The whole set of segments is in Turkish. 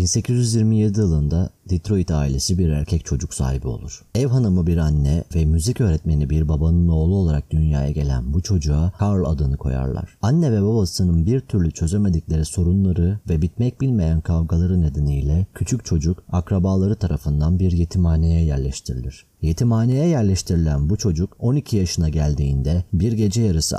1827 yılında Detroit ailesi bir erkek çocuk sahibi olur. Ev hanımı bir anne ve müzik öğretmeni bir babanın oğlu olarak dünyaya gelen bu çocuğa Carl adını koyarlar. Anne ve babasının bir türlü çözemedikleri sorunları ve bitmek bilmeyen kavgaları nedeniyle küçük çocuk akrabaları tarafından bir yetimhaneye yerleştirilir. Yetimhaneye yerleştirilen bu çocuk 12 yaşına geldiğinde bir gece yarısı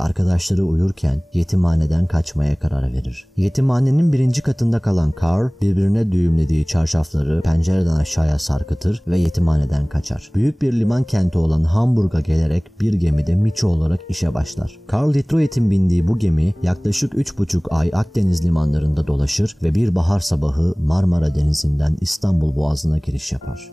arkadaşları uyurken yetimhaneden kaçmaya karar verir. Yetimhanenin birinci katında kalan Carl birbirine düğümlediği çarşafları pencereden aşağıya sarkıtır ve yetimhaneden kaçar. Büyük bir liman kenti olan Hamburg'a gelerek bir gemide miço olarak işe başlar. Carl Detroit'in bindiği bu gemi yaklaşık 3,5 ay Akdeniz limanlarında dolaşır ve bir bahar sabahı Marmara Denizi'nden İstanbul Boğazı'na giriş yapar.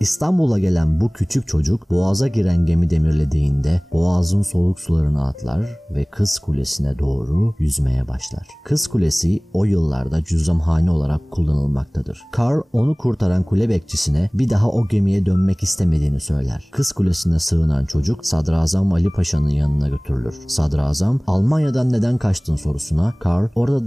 İstanbul'a gelen bu küçük çocuk boğaza giren gemi demirlediğinde boğazın soğuk sularına atlar ve Kız Kulesi'ne doğru yüzmeye başlar. Kız Kulesi o yıllarda cüzamhane olarak kullanılmaktadır. Carl onu kurtaran kule bekçisine bir daha o gemiye dönmek istemediğini söyler. Kız Kulesi'ne sığınan çocuk Sadrazam Ali Paşa'nın yanına götürülür. Sadrazam Almanya'dan neden kaçtın sorusuna Carl orada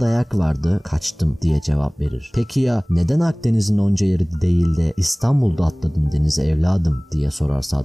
dayak vardı kaçtım diye cevap verir. Peki ya neden Akdeniz'in onca yeri değil de İstanbul'da atladın denize evladım diye sorar Sadrazam.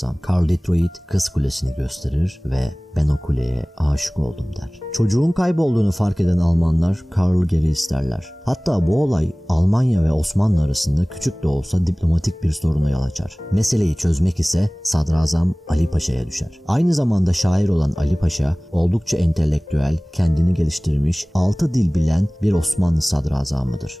Carl Detroit Kız Kulesi'ni gösterir ve ben o kuleye aşık oldum der. Çocuğun kaybolduğunu fark eden Almanlar Karl'ı geri isterler. Hatta bu olay Almanya ve Osmanlı arasında küçük de olsa diplomatik bir soruna yol açar. Meseleyi çözmek ise Sadrazam Ali Paşa'ya düşer. Aynı zamanda şair olan Ali Paşa oldukça entelektüel, kendini geliştirmiş, altı dil bilen bir Osmanlı sadrazamıdır.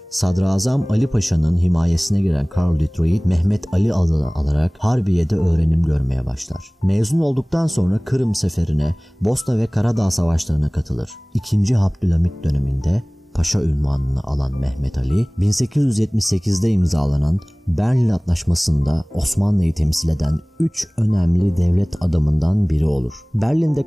Sadrazam Ali Paşa'nın himayesine giren Karl Detroit, Mehmet Ali adını alarak Harbiye'de öğrenim görmeye başlar. Mezun olduktan sonra Kırım seferine, Bosna ve Karadağ savaşlarına katılır. İkinci Abdülhamit döneminde paşa ünvanını alan Mehmet Ali, 1878'de imzalanan Berlin Antlaşması'nda Osmanlı'yı temsil eden 3 önemli devlet adamından biri olur. Berlin'de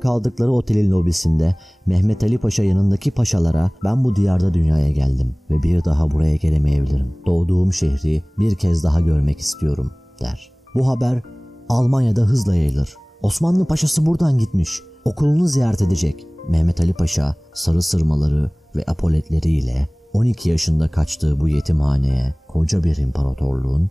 kaldıkları otelin lobisinde Mehmet Ali Paşa yanındaki paşalara ben bu diyarda dünyaya geldim ve bir daha buraya gelemeyebilirim. Doğduğum şehri bir kez daha görmek istiyorum der. Bu haber Almanya'da hızla yayılır. Osmanlı paşası buradan gitmiş. Okulunu ziyaret edecek. Mehmet Ali Paşa sarı sırmaları ve apoletleriyle 12 yaşında kaçtığı bu yetimhaneye koca bir imparatorluğun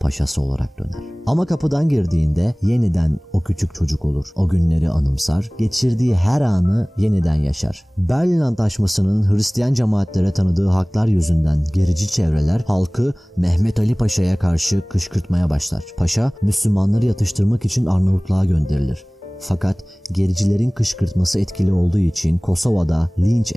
paşası olarak döner. Ama kapıdan girdiğinde yeniden o küçük çocuk olur. O günleri anımsar, geçirdiği her anı yeniden yaşar. Berlin Antlaşması'nın Hristiyan cemaatlere tanıdığı haklar yüzünden gerici çevreler halkı Mehmet Ali Paşa'ya karşı kışkırtmaya başlar. Paşa Müslümanları yatıştırmak için Arnavutluğa gönderilir. Fakat gericilerin kışkırtması etkili olduğu için Kosova'da linç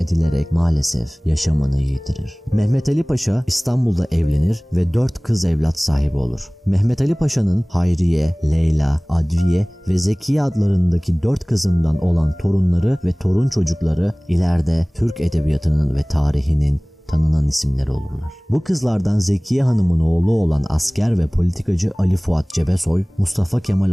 edilerek maalesef yaşamını yitirir. Mehmet Ali Paşa İstanbul'da evlenir ve dört kız evlat sahibi olur. Mehmet Ali Paşa'nın Hayriye, Leyla, Adviye ve Zekiye adlarındaki dört kızından olan torunları ve torun çocukları ileride Türk edebiyatının ve tarihinin tanınan isimler olurlar. Bu kızlardan Zekiye Hanım'ın oğlu olan asker ve politikacı Ali Fuat Cebesoy, Mustafa Kemal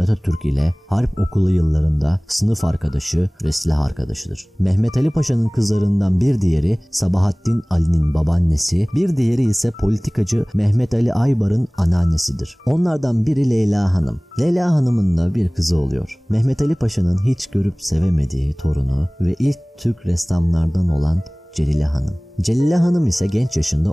Atatürk ile harp okulu yıllarında sınıf arkadaşı ve silah arkadaşıdır. Mehmet Ali Paşa'nın kızlarından bir diğeri Sabahattin Ali'nin babaannesi, bir diğeri ise politikacı Mehmet Ali Aybar'ın anneannesidir. Onlardan biri Leyla Hanım. Leyla Hanım'ın da bir kızı oluyor. Mehmet Ali Paşa'nın hiç görüp sevemediği torunu ve ilk Türk ressamlardan olan Celile Hanım. Celile Hanım ise genç yaşında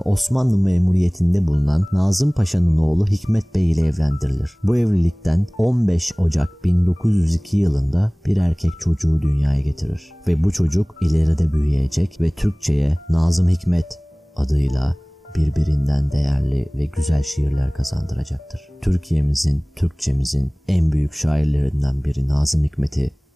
Osmanlı memuriyetinde bulunan Nazım Paşa'nın oğlu Hikmet Bey ile evlendirilir. Bu evlilikten 15 Ocak 1902 yılında bir erkek çocuğu dünyaya getirir. Ve bu çocuk ileride büyüyecek ve Türkçe'ye Nazım Hikmet adıyla birbirinden değerli ve güzel şiirler kazandıracaktır. Türkiye'mizin, Türkçemizin en büyük şairlerinden biri Nazım Hikmet'i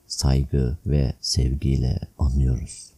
saygı ve sevgiyle anıyoruz.